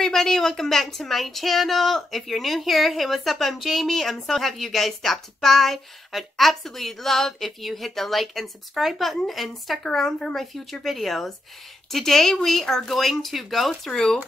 everybody, welcome back to my channel. If you're new here, hey what's up, I'm Jamie. I'm so happy you guys stopped by. I'd absolutely love if you hit the like and subscribe button and stuck around for my future videos. Today we are going to go through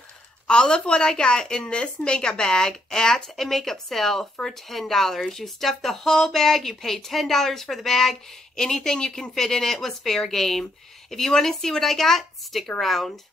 all of what I got in this makeup bag at a makeup sale for $10. You stuff the whole bag, you pay $10 for the bag. Anything you can fit in it was fair game. If you want to see what I got, stick around.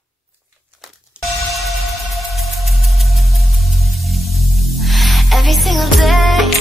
Every single day,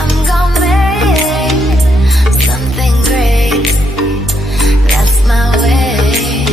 I'm gonna make something great. That's my way.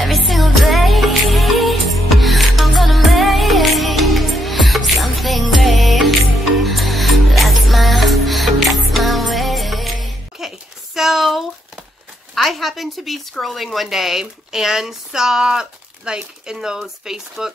Every single day, I'm gonna make something great. That's my, that's my way. Okay, so I happened to be scrolling one day and saw like in those Facebook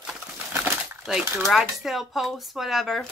like garage sale posts, whatever,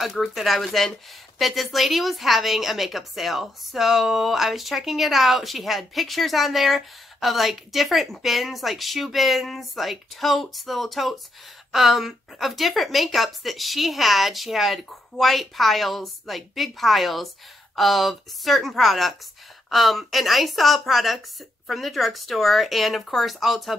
a group that I was in, that this lady was having a makeup sale. So I was checking it out. She had pictures on there of like different bins, like shoe bins, like totes, little totes, um, of different makeups that she had. She had quite piles, like big piles of certain products. Um, and I saw products from the drugstore and of course Ulta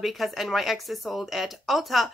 because NYX is sold at Ulta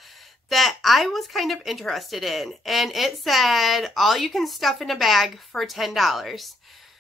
that I was kind of interested in. And it said, all you can stuff in a bag for $10.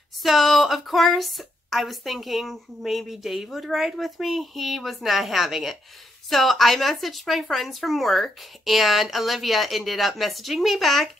So, of course, I was thinking maybe Dave would ride with me. He was not having it. So I messaged my friends from work and Olivia ended up messaging me back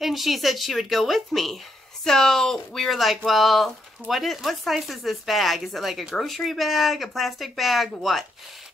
and she said she would go with me. So we were like, well, what is, what size is this bag? Is it like a grocery bag, a plastic bag, what?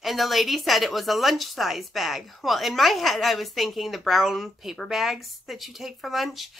And the lady said it was a lunch size bag. Well, in my head, I was thinking the brown paper bags that you take for lunch.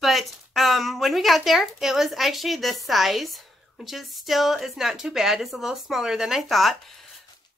But um, when we got there, it was actually this size, which is still is not too bad. It's a little smaller than I thought.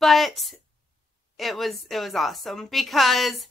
But it was it was awesome because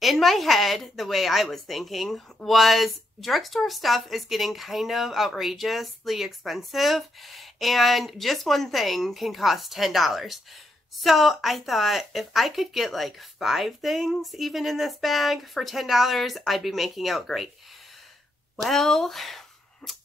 in my head, the way I was thinking was drugstore stuff is getting kind of outrageously expensive and just one thing can cost $10. So I thought if I could get like five things even in this bag for $10, I'd be making out great. Well,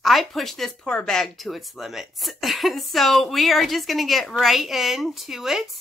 I pushed this poor bag to its limits. so we are just going to get right into it.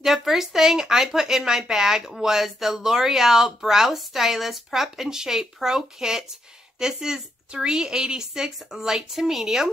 The first thing I put in my bag was the L'Oreal Brow Stylist Prep and Shape Pro Kit. This is 386 light to medium.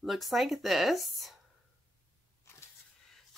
Looks like this.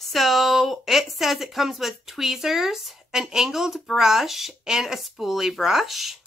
So it says it comes with tweezers, an angled brush, and a spoolie brush.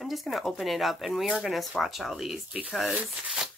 I'm just going to open it up and we are going to swatch all these because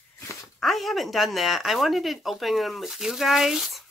I haven't done that. I wanted to open them with you guys.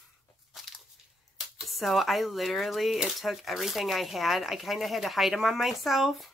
So I literally, it took everything I had. I kind of had to hide them on myself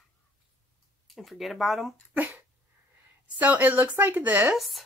and forget about them. so it looks like this.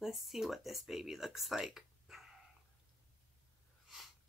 Let's see what this baby looks like.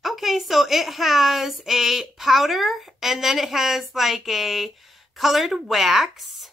Okay, so it has a powder and then it has like a colored wax.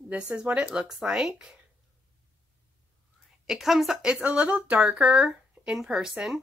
This is what it looks like. It comes, it's a little darker in person.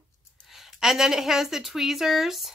And then it has the tweezers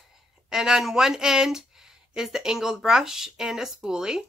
and on one end is the angled brush and a spoolie.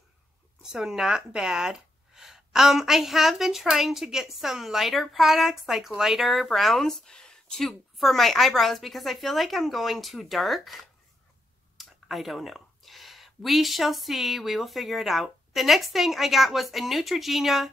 So not bad. Um, I have been trying to get some lighter products, like lighter browns, to for my eyebrows because I feel like I'm going too dark. I don't know. We shall see. We will figure it out. The next thing I got was a Neutrogena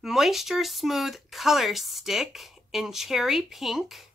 Moisture Smooth Color Stick in Cherry Pink.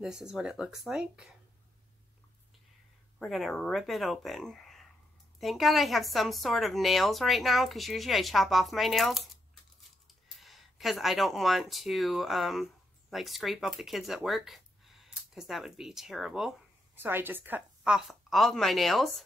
This is what it looks like. We're going to rip it open. Thank God I have some sort of nails right now because usually I chop off my nails because I don't want to um, like scrape up the kids at work because that would be terrible. So I just cut off all of my nails.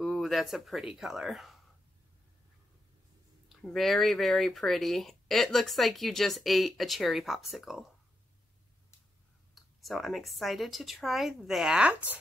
Ooh, that's a pretty color. Very, very pretty. It looks like you just ate a cherry popsicle. So I'm excited to try that.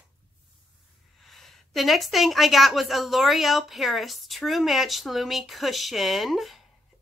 The next thing I got was a L'Oreal Paris True Match Lumi Cushion.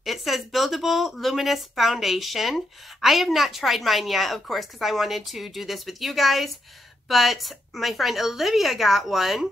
It says Buildable Luminous Foundation. I have not tried mine yet, of course, because I wanted to do this with you guys. But my friend Olivia got one,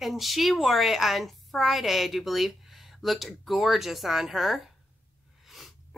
and she wore it on Friday, I do believe. Looked gorgeous on her.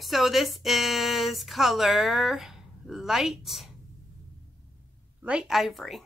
So this is color light, light ivory.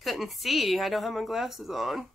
Couldn't see, I don't have my glasses on.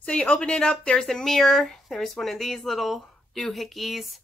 So you open it up, there's a mirror, there's one of these little doohickeys.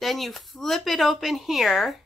Then you flip it open here,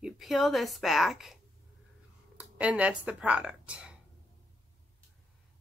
you peel this back, and that's the product.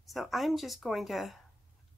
So I'm just going to,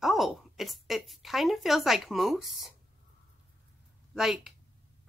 oh, it's it kind of feels like mousse. Like,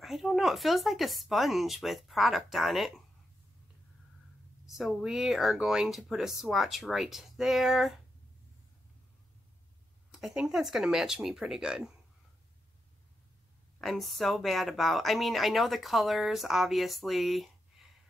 I don't know, it feels like a sponge with product on it. So we are going to put a swatch right there. I think that's going to match me pretty good. I'm so bad about, I mean, I know the colors, obviously,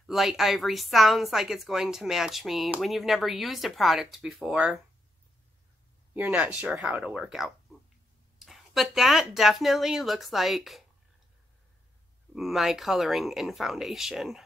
light ivory sounds like it's going to match me. When you've never used a product before, you're not sure how it'll work out. But that definitely looks like my coloring in foundation.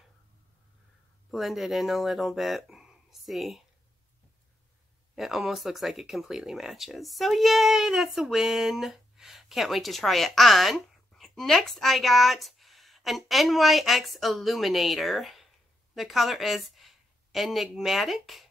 Blend it in a little bit. See? It almost looks like it completely matches. So yay, that's a win. Can't wait to try it on. Next, I got an NYX Illuminator. The color is Enigmatic.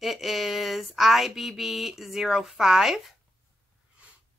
It is IBB05.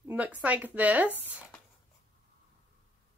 Looks like this.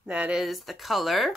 That is the color.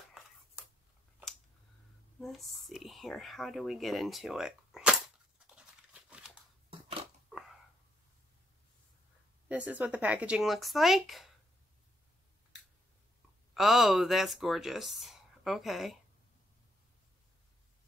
Let's see here. How do we get into it? This is what the packaging looks like. Oh, that's gorgeous. Okay.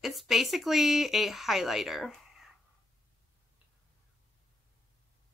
It's basically a highlighter.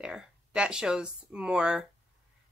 There. That shows more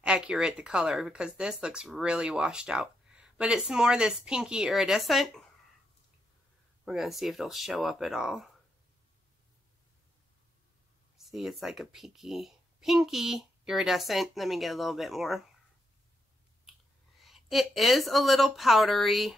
accurate the color because this looks really washed out. But it's more this pinky iridescent. We're going to see if it'll show up at all. See, it's like a pinky, pinky iridescent. Let me get a little bit more. It is a little powdery.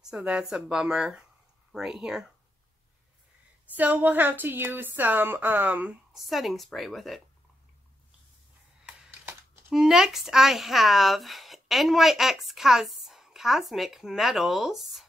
So that's a bummer right here. So we'll have to use some um, setting spray with it. Next I have NYX Cos Cosmic Metals.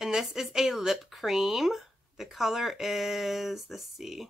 And this is a lip cream. The color is, let's see,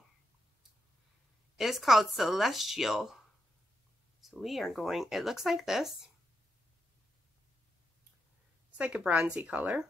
it is called Celestial. So we are going, it looks like this. It's like a bronzy color.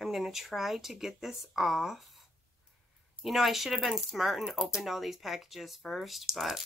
I'm going to try to get this off. You know, I should have been smart and opened all these packages first, but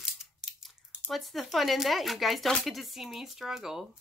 what's the fun in that? You guys don't get to see me struggle.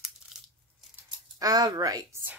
All right.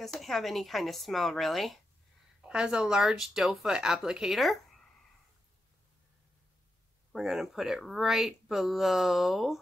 Doesn't have any kind of smell, really has a large foot applicator. We're going to put it right below.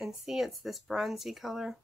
And see, it's this bronzy color.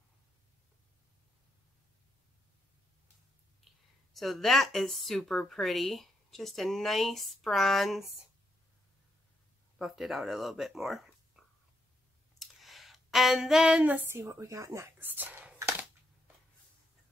So that is super pretty. Just a nice bronze. Buffed it out a little bit more. And then let's see what we got next.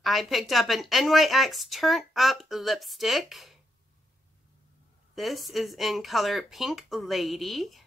I picked up an NYX Turn Up lipstick. This is in color Pink Lady.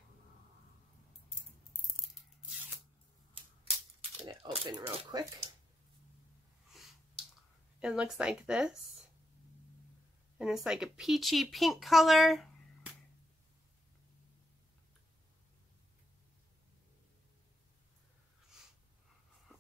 Open real quick. It looks like this. And it's like a peachy pink color.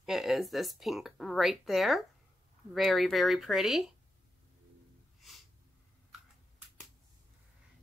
It is this pink right there. Very, very pretty.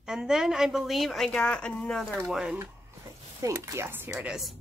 And then I believe I got another one. I think, yes, here it is.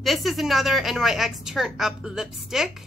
This is another NYX Turn Up lipstick.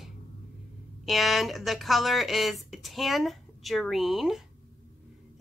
And the color is Tangerine.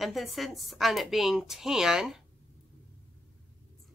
Emphasis on it being tan.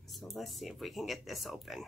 So let's see if we can get this open.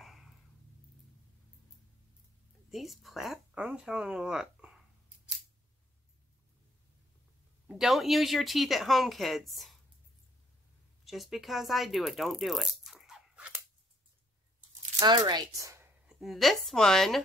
These plat, I'm telling you what. Don't use your teeth at home, kids. Just because I do it, don't do it. All right. This one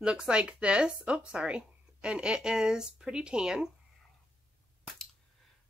looks like this. Oops, sorry. And it is pretty tan.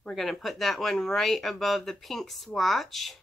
We're going to put that one right above the pink swatch.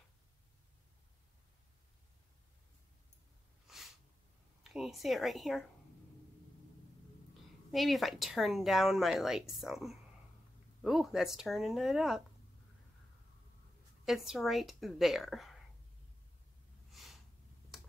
Can you see it right here? Maybe if I turn down my light some. Ooh, that's turning it up. It's right there.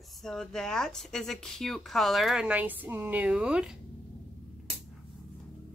So that is a cute color, a nice nude.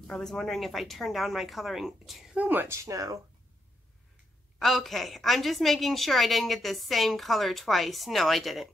I was wondering if I turned down my coloring too much now. Okay, I'm just making sure I didn't get the same color twice. No, I didn't.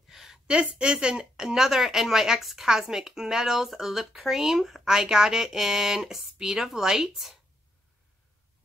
This is an another NYX Cosmic Metals lip cream. I got it in Speed of Light.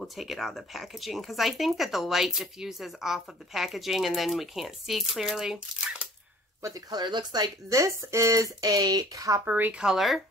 We'll take it out of the packaging because I think that the light diffuses off of the packaging and then we can't see clearly what the color looks like. This is a coppery color.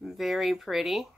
Very pretty.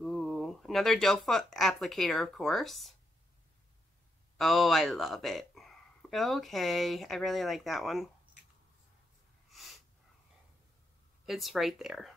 Ooh, another doe foot applicator, of course. Oh, I love it. Okay, I really like that one. It's right there.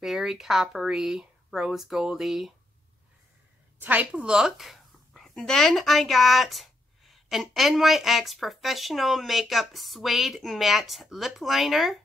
Very coppery, rose goldy type look. Then I got an NYX Professional Makeup Suede Matte Lip Liner.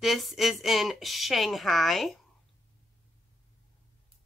This is in Shanghai.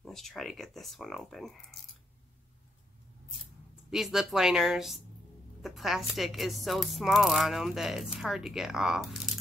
Let's try to get this one open. These lip liners, the plastic is so small on them that it's hard to get off.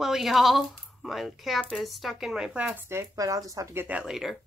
Well, y'all, my cap is stuck in my plastic, but I'll just have to get that later.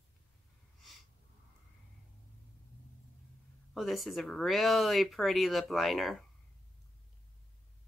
Oh, this is a really pretty lip liner.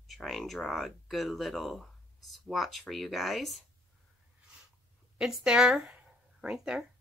Try and draw a good little swatch for you guys. It's there, right there.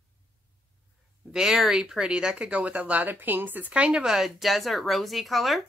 Very pretty. That could go with a lot of pinks. It's kind of a desert rosy color.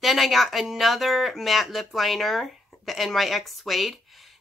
Then I got another matte lip liner, the NYX Suede.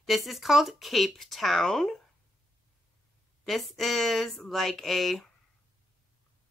This is called Cape Town. This is like a,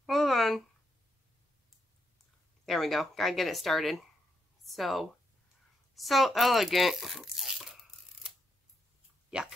hold on, there we go. Gotta get it started. So, so elegant. Yuck.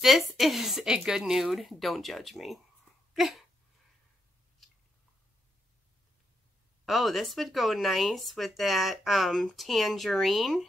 This is a good nude. Don't judge me. oh, this would go nice with that um, tangerine.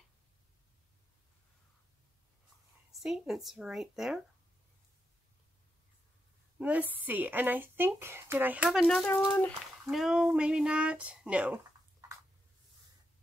See, it's right there. Let's see. And I think, did I have another one? No, maybe not. No.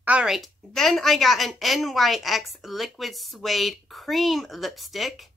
All right. Then I got an NYX Liquid Suede Cream Lipstick.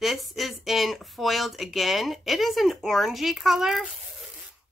This is in Foiled Again. It is an orangey color,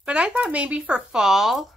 but I thought maybe for fall,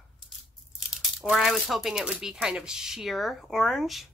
or I was hoping it would be kind of sheer orange.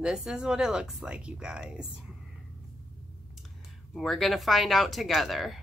This is what it looks like, you guys. We're going to find out together.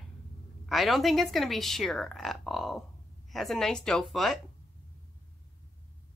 I don't think it's going to be sheer at all. Has a nice doe foot.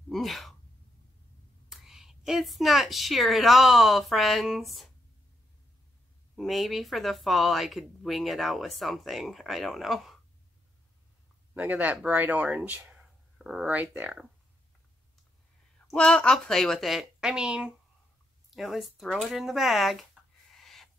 No. It's not sheer at all, friends. Maybe for the fall I could wing it out with something. I don't know. Look at that bright orange right there. Well, I'll play with it. I mean, it was throw it in the bag.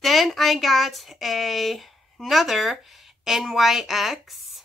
Then I got a another NYX.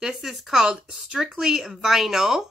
This is called Strictly Vinyl.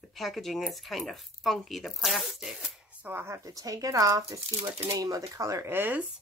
The packaging is kind of funky, the plastic. So I'll have to take it off to see what the name of the color is.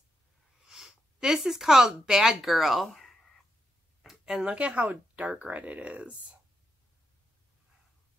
This is called Bad Girl. And look at how dark red it is.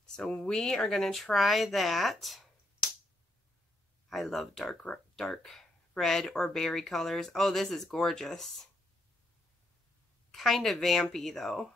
So we are going to try that. I love dark, dark red or berry colors. Oh, this is gorgeous. Kind of vampy, though.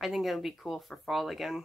I think it'll be cool for fall again.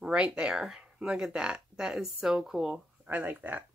Right there. Look at that. That is so cool. I like that.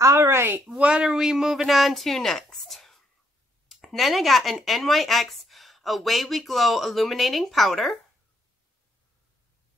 All right, what are we moving on to next? Then I got an NYX Away We Glow Illuminating Powder.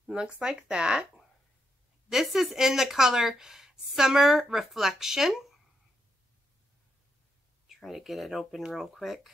Looks like that. This is in the color Summer Reflection. Try to get it open real quick.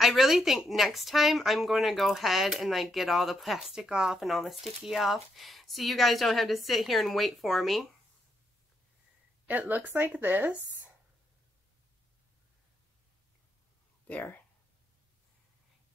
I really think next time I'm going to go ahead and like get all the plastic off and all the sticky off so you guys don't have to sit here and wait for me. It looks like this. There.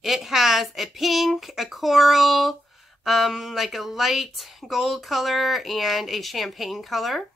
It has a pink, a coral, um, like a light gold color, and a champagne color.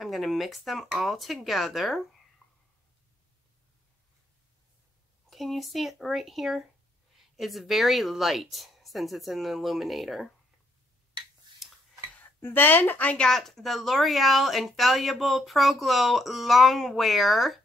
I'm going to mix them all together. Can you see it right here? It's very light since it's an illuminator. Then I got the L'Oreal Infallible Pro Glow Long Wear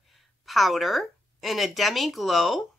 Powder in a Demi Glow.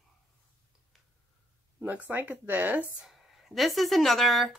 Looks like this. This is another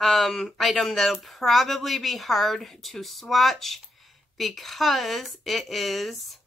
um, item that'll probably be hard to swatch because it is,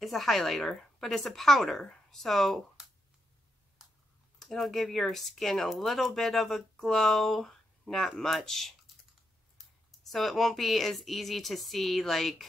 is a highlighter but it's a powder. So it'll give your skin a little bit of a glow, not much. So it won't be as easy to see like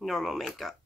normal makeup.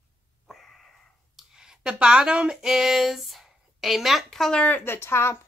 The bottom is a matte color. The top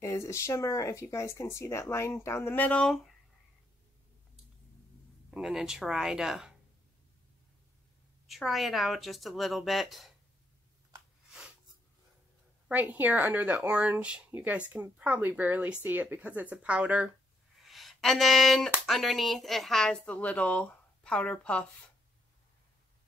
is a shimmer, if you guys can see that line down the middle. I'm going to try to try it out just a little bit. Right here under the orange, you guys can probably barely see it because it's a powder. And then underneath it has the little powder puff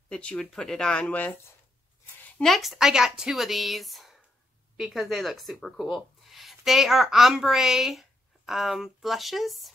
that you would put it on with. Next, I got two of these because they look super cool. They are ombre um, blushes.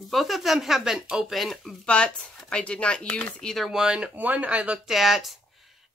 Both of them have been open, but I did not use either one. One I looked at,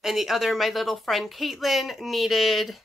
and the other, my little friend Caitlin needed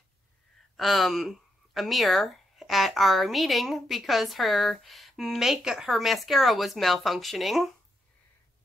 um, a mirror at our meeting because her make her mascara was malfunctioning.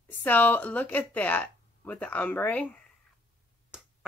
So look at that with the ombre.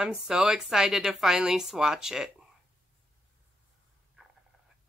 I'm so excited to finally swatch it.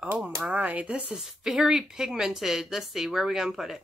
Oh my, this is very pigmented. Let's see, where are we going to put it?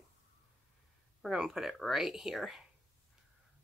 We're going to put it right here.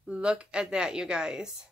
Look at that, you guys.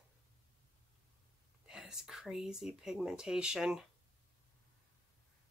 That is crazy pigmentation.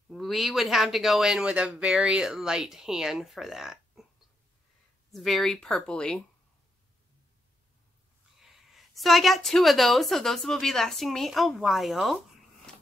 We would have to go in with a very light hand for that. It's very purpley. So I got two of those, so those will be lasting me a while.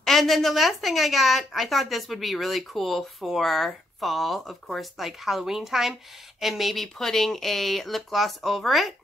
And then the last thing I got, I thought this would be really cool for fall, of course, like Halloween time, and maybe putting a lip gloss over it.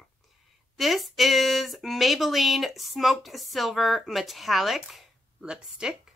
This is Maybelline Smoked Silver Metallic Lipstick.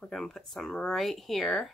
We're going to put some right here.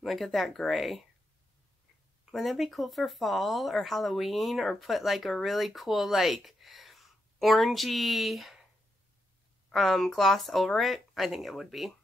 Look at that gray. Wouldn't that be cool for fall or Halloween or put like a really cool like orangey um, gloss over it, I think it would be.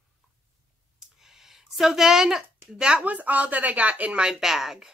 So then that was all that I got in my bag.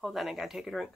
Hold on, I gotta take a drink.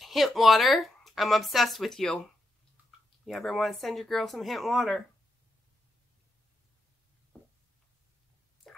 Hint water. I'm obsessed with you. You ever want to send your girl some hint water?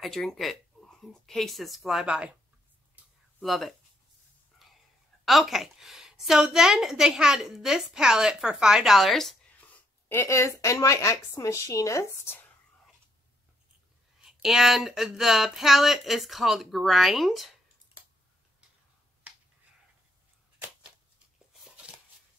I drink it. Cases fly by. Love it. Okay, so then they had this palette for $5. It is NYX Machinist. And the palette is called Grind.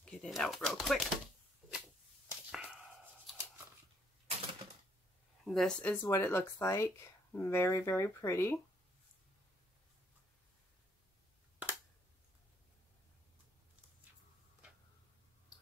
Get it out real quick. This is what it looks like. Very, very pretty.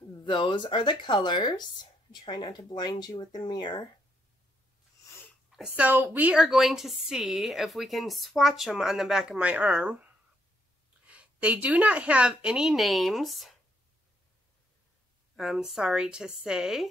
those are the colors. Try not to blind you with the mirror. So we are going to see if we can swatch them on the back of my arm. They do not have any names. I'm sorry to say.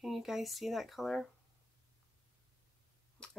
Can you guys see that color?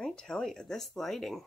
I tell you, this lighting.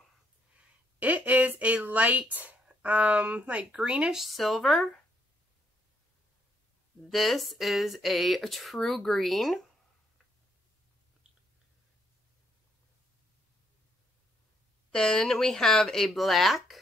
It is a light um, like greenish silver. This is a, a true green. Then we have a black.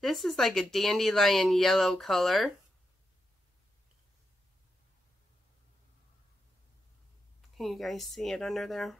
This is like a dandelion yellow color. Can you guys see it under there?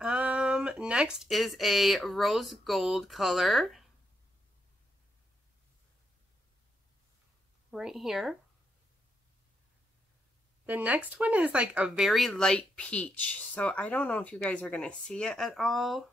Um, next is a rose gold color. Right here. The next one is like a very light peach. So I don't know if you guys are going to see it at all.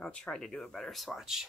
I'll try to do a better swatch.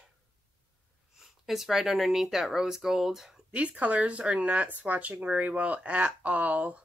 It's right underneath that rose gold. These colors are not swatching very well at all.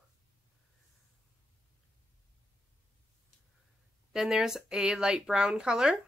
Then there's a light brown color.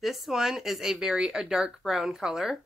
This one is a very a dark brown color.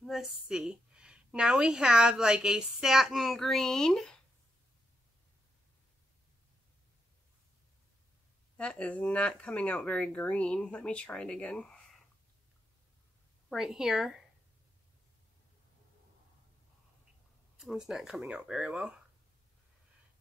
Let's see. Now we have like a satin green. That is not coming out very green. Let me try it again. Right here. It's not coming out very well.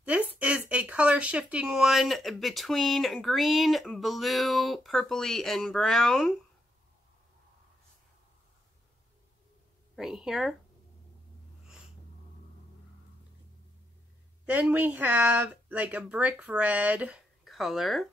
This is a color shifting one between green, blue, purpley, and brown. Right here. Then we have like a brick red color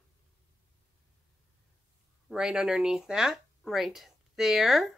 right underneath that, right there.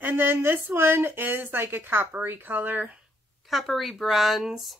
And then this one is like a coppery color, coppery bronze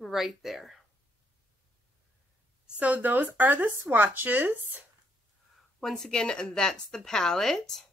right there. So those are the swatches. Once again, that's the palette.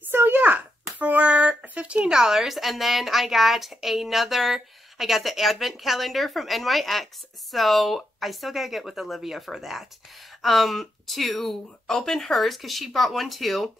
So yeah, for $15. And then I got another I got the advent calendar from NYX, so I still gotta get with Olivia for that. Um, to open hers, because she bought one too,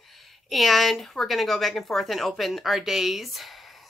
and we're gonna go back and forth and open our days.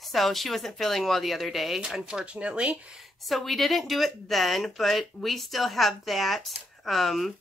So she wasn't feeling well the other day, unfortunately. So we didn't do it then, but we still have that um,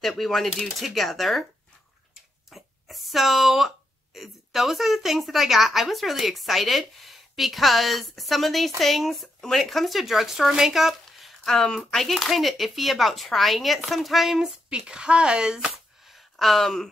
that we want to do together. So those are the things that I got. I was really excited because some of these things, when it comes to drugstore makeup, um, I get kind of iffy about trying it sometimes because um,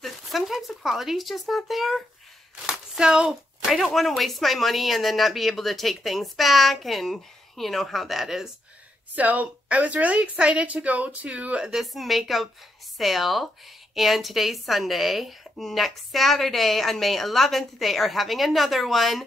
the, sometimes the quality is just not there. So I don't want to waste my money and then not be able to take things back and you know how that is. So I was really excited to go to this makeup sale and today's Sunday. Next Saturday on May 11th, they are having another one.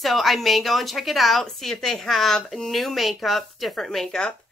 So I may go and check it out, see if they have new makeup, different makeup.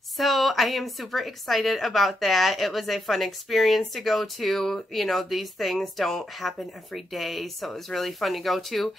So I am super excited about that. It was a fun experience to go to. You know, these things don't happen every day, so it was really fun to go to.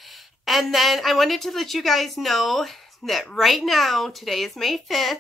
And then I wanted to let you guys know that right now, today is May 5th,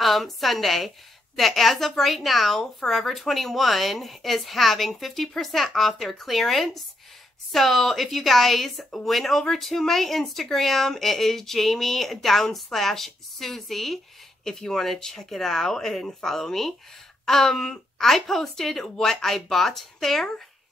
um, Sunday, that as of right now, Forever 21 is having 50% off their clearance so if you guys went over to my Instagram, it is Jamie down slash Susie if you want to check it out and follow me. Um, I posted what I bought there.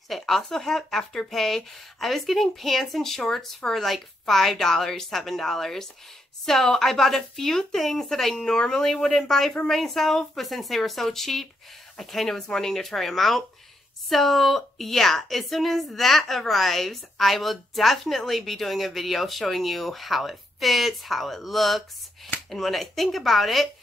They also have Afterpay. I was getting pants and shorts for like $5, $7. So I bought a few things that I normally wouldn't buy for myself, but since they were so cheap, I kind of was wanting to try them out. So yeah, as soon as that arrives, I will definitely be doing a video showing you how it fits, how it looks, and when I think about it.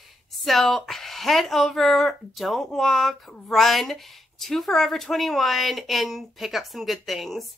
So head over, don't walk, run to Forever 21 and pick up some good things.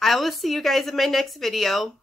I will see you guys in my next video.